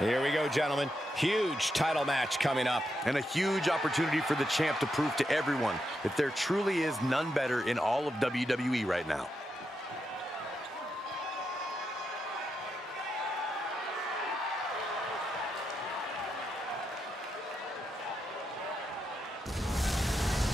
Here we go, gentlemen. Huge title match coming up. And a huge opportunity for the champ to prove to everyone that there truly is none better in all of WWE right now.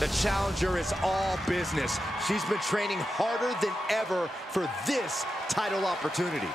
The challenger is all business. She's been training harder than ever for this title opportunity.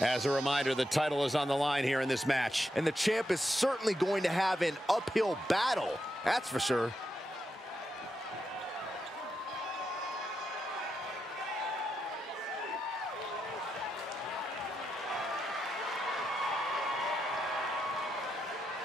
As a reminder, the title is on the line here in this match. And the champ is certainly going to have an uphill battle. That's for sure.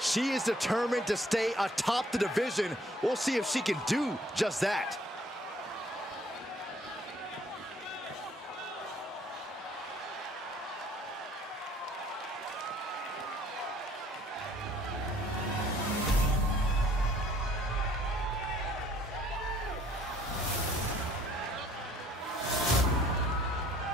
She is determined to stay atop the division. We'll see if she can do just that.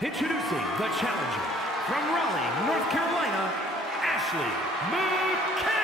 Introducing the challenger from Raleigh, North Carolina, Ashley McKay.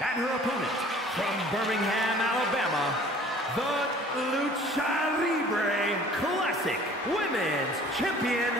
And her opponent from Birmingham, Alabama, the Lucha Libre Classic Women's Champion,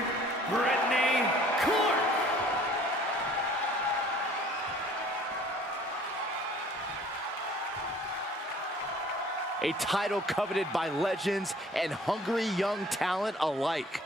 Brittany Clark. A title coveted by legends and hungry young talent alike.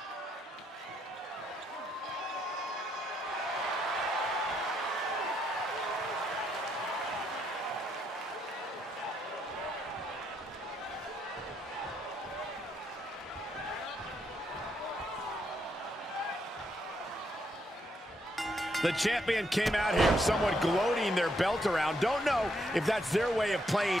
The champion came out here somewhat gloating their belt around. Don't know if that's their way of playing.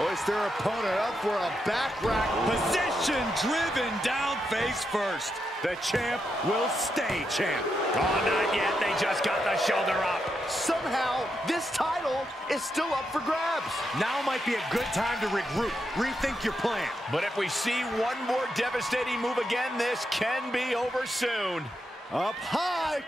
Hoist their opponent up for a back rack. Position driven down face first. The champ will stay champ. Oh, not yet. They just got the shoulder up. Somehow, this title is still up for grabs. Now might be a good time to regroup. Rethink your plan. But if we see one more devastating move again, this can be over soon. Up high.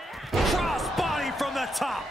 Crossbody from the top.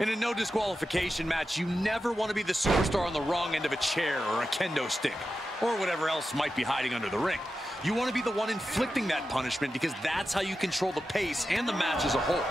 In a no disqualification match, you never want to be the superstar on the wrong end of a chair or a kendo stick, or whatever else might be hiding under the ring. You want to be the one inflicting that punishment because that's how you control the pace and the match as a whole.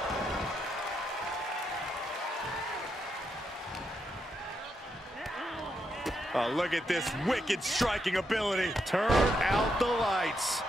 Oh, look at this wicked striking ability. Turn out the lights.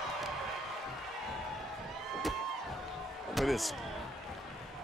Look at this.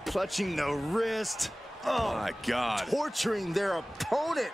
Clutching the wrist. Oh, oh, my God. Torturing their opponent.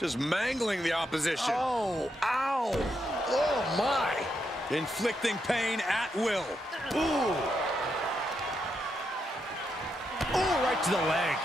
Just mangling the opposition. Oh, ow. Oh, my. Inflicting pain at will. Ooh. Ooh, right to the leg.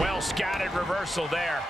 Well scattered reversal there.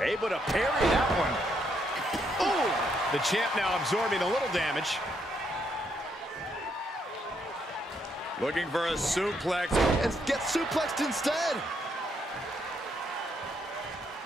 Able to parry that one. Ooh! The champ now absorbing a little damage. Looking for a suplex. And gets suplexed instead.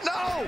No!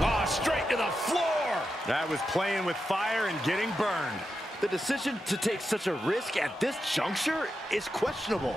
Oh, straight to the floor! That was playing with fire and getting burned. The decision to take such a risk at this juncture is questionable.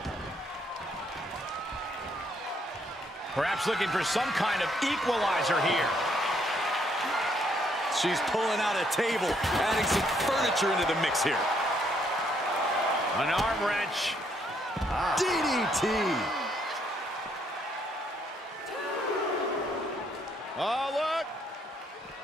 Perhaps looking for some kind of equalizer here. She's pulling out a table, adding some furniture into the mix here. An arm wrench. Ah. DDT. Oh, look.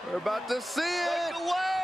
We're about to see it. Lamb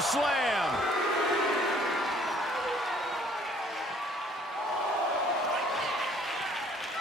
slam.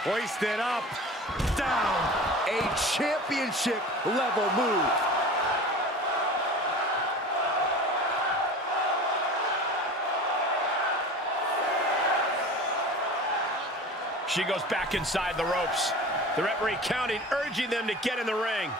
Hoisted up. Down. A championship level move. She goes back inside the ropes. The referee counting, urging them to get in the ring.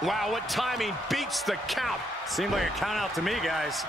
Wow, what timing beats the count. Seemed like a count out to me, guys.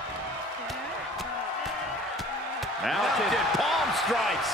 Mounted palm strikes.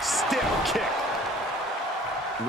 Stiff kick.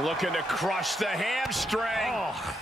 Looking to crush the hamstring. Oh.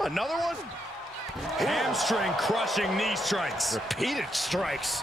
Another one? Hamstring crushing knee strikes. Repeated strikes.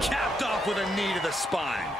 Capped off with a knee to the spine.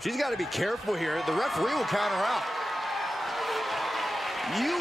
She's got to be careful here. The referee will count her out. You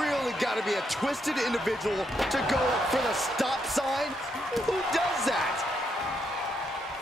really got to be a twisted individual to go for the stop sign. Who does that?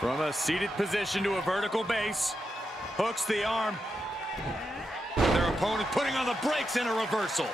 From a seated position to a vertical base. Hooks the arm. Their opponent putting on the brakes in a reversal.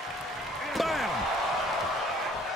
Bam!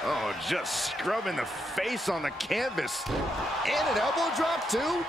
Oh, just scrubbing the face on the canvas. And an elbow drop, too?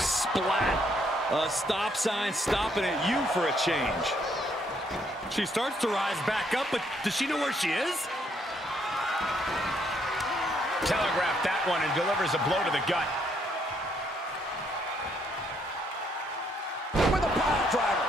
Splat. A stop sign stopping at you for a change. She starts to rise back up, but does she know where she is? Telegraphed that one and delivers a blow to the gut. With a pile driver.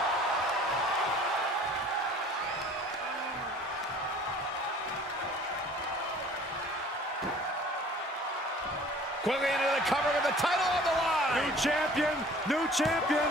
Quickly into the cover with the title on the line. New champion! New champion!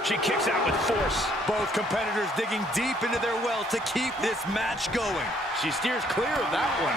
She kicks out with force. Both competitors digging deep into their well to keep this match going. She steers clear of that one.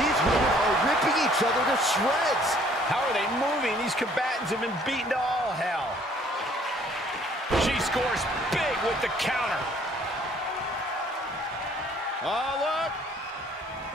These women are ripping each other to shreds. How are they moving? These combatants have been beaten to all hell. She scores big with the counter. Oh, look!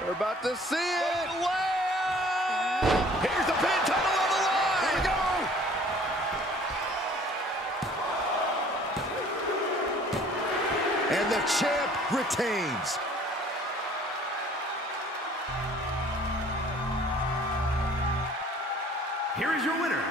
We're about to see it! Here's the pin title on the line. Here we go. And the champ retains. Here is your winner,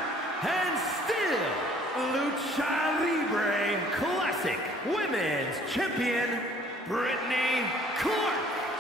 and still Lucha Libre Classic Women's Champion, Brittany Clark.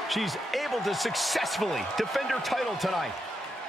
She's able to successfully defend her title tonight.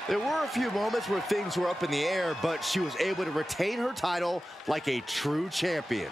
There were a few moments where things were up in the air, but she was able to retain her title like a true champion.